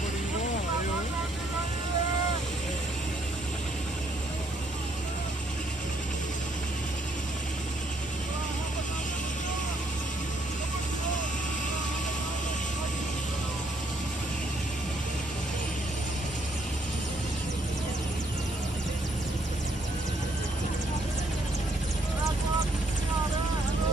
我。